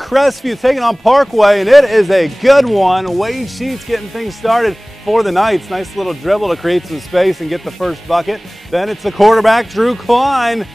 Crestview taking on Parkway, and it is a good one. Wade Sheets getting things started for the Knights. Nice little dribble to create some space and get the first bucket. Then it's the quarterback, Drew Klein.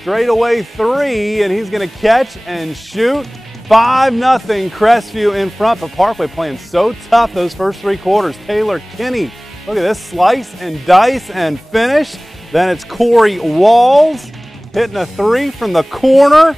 Straight away three, and he's going to catch and shoot. 5 nothing Crestview in front, but Parkway playing so tough those first three quarters. Taylor Kinney, look at this slice and dice and finish. Then it's Corey Walls hitting a three from the corner.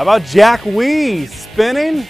How about Jack Wee spinning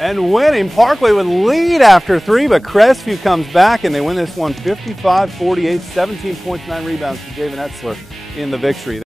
and winning? Parkway would lead after three, but Crestview comes back and they win this one 55 48, 17 points, 9 rebounds for Javen Etzler in the victory.